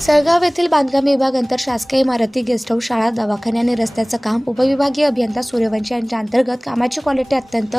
सळगाव येथील बांधकाम विभाग अंतर शासकीय इमारती गेस्ट हाऊस शाळा दवाखाने आणि रस्त्याचं काम उपविभागीय अभियंता सूर्यवंशी यांच्या अंतर्गत कामाची क्वालिटी अत्यंत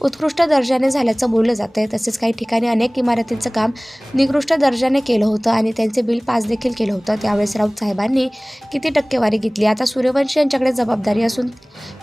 उत्कृष्ट दर्जाने झाल्याचं बोललं जात आहे तसेच काही ठिकाणी अनेक इमारतींचं काम निकृष्ट दर्जाने केलं होतं आणि त्यांचे बिल पास देखील केलं होतं. त्यावेळेस राऊत साहेबांनी किती टक्केवारी घेतली? आता सूर्यवंशी यांच्याकडे जबाबदारी असून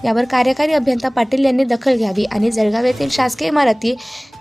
यावर कार्यकारी अभियंता पाटील यांनी दखल घ्यावी आणि जळगाव येथील शासकीय इमारती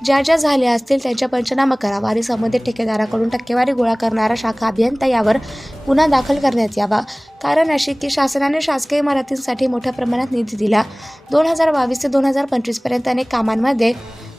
ज्या ज्या झाल्या असतील त्यांच्या पंचनामा करावा आणि संबंधित ठेकेदाराकडून टक्केवारी गोळा करणारा शाखा अभियंता यावर गुन्हा दाखल करण्यात यावा. कारण अशी की शासनाने शासकीय इमारतींसाठी मोठ्या प्रमाणात निधी दिला. दोन हजार बावीस ते दोन हजार पंचवीसपर्यंत अनेक कामांमध्ये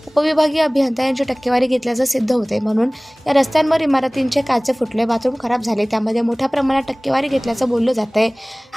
उपविभागीय अभियंता यांची टक्केवारी घेतल्याचं सिद्ध होते म्हणून या रस्त्यांवर इमारतींचे काचे फुटले बाथरूम खराब झाले. त्यामध्ये मोठ्या प्रमाणात टक्केवारी घेतल्याचं बोललं जात आहे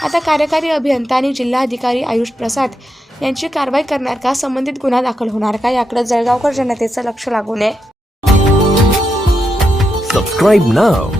आता कार्यकारी अभियंता आणि जिल्हाधिकारी आयुष प्रसाद यांची कारवाई करणार का? संबंधित गुन्हा दाखल होणार का? याकडे जळगावकर जनतेचं लक्ष लागू नये. Subscribe now